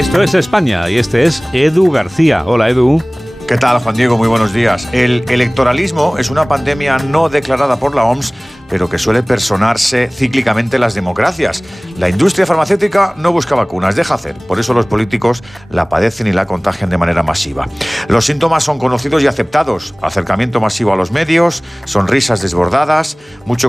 Esto es España y este es Edu García. Hola Edu. ¿Qué tal, Juan Diego? Muy buenos días. El electoralismo es una pandemia no declarada por la OMS, pero que suele personarse cíclicamente en las democracias. La industria farmacéutica no busca vacunas, deja hacer. Por eso los políticos la padecen y la contagian de manera masiva. Los síntomas son conocidos y aceptados. Acercamiento masivo a los medios, sonrisas desbordadas, mucho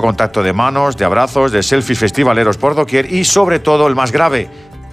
contacto de manos, de abrazos, de selfies festivaleros por doquier y, sobre todo, el más grave,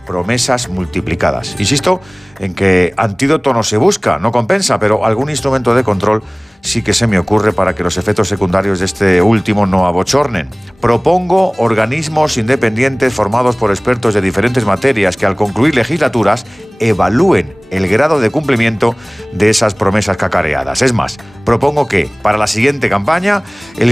promesas multiplicadas. Insisto en que antídoto no se busca, no compensa, pero algún instrumento de control sí que se me ocurre para que los efectos secundarios de este último no abochornen. Propongo organismos independientes formados por expertos de diferentes materias que al concluir legislaturas evalúen el grado de cumplimiento de esas promesas cacareadas. Es más, propongo que para la siguiente campaña el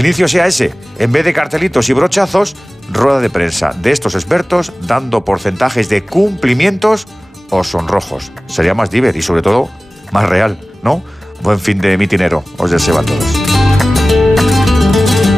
inicio sea ese. En vez de cartelitos y brochazos, rueda de prensa de estos expertos dando porcentajes de cumplimientos o sonrojos. Sería más diver y sobre todo más real, ¿no? Buen fin de mitinero. Os deseo a todos.